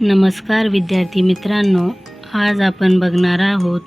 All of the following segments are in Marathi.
नमस्कार विद्यार्थी मित्रांनो आज आपण बघणार आहोत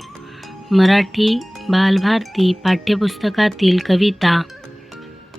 मराठी बालभारती पाठ्यपुस्तकातील कविता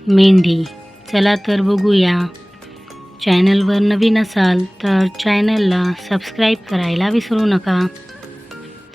मेंढी. चला तर बघूया. चॅनलवर नवीन असाल तर चॅनलला सबस्क्राईब करायला विसरू नका.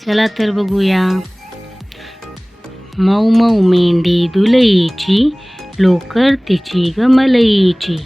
चला तर बघूया. मऊ मऊ मेंढी दुलईची लोकर तिची गमलईची.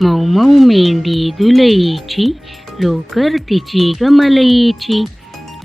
मऊ मऊ मेंढी दुलईची लोकर तिची गमलईची.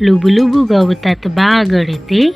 लुबलुबू गवतात बागडते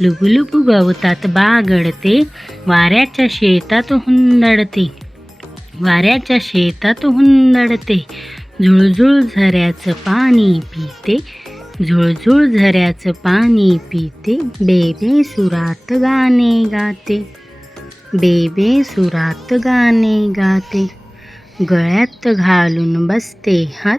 लुबलुबू गवतात बागडते वाऱ्याच्या शेतात हुंदडते. वाऱ्याच्या शेतात हुंदडते झुळझुळ झऱ्याचं पाणी पिते झुळझुळ झऱ्याचं पाणी पिते बेबे सुरात गाणे गाते. बेबे सुरात गाणे गाते. गळ्यात घालून बसते हात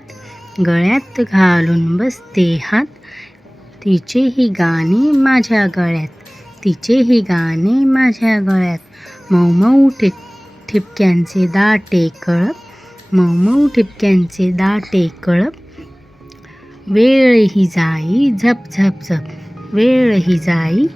गळ्यात घालून बसते हात. तिचेही गाणे माझ्या गळ्यात तिचेही गाणे माझ्या गळ्यात. मऊ मऊ ठिप ठिपक्यांचे दाटे कळप मऊ मऊ ठिपक्यांचे दाटे कळप. वेळ ही जाई झप झप झप वेळ ही जाई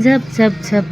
झप झप झप.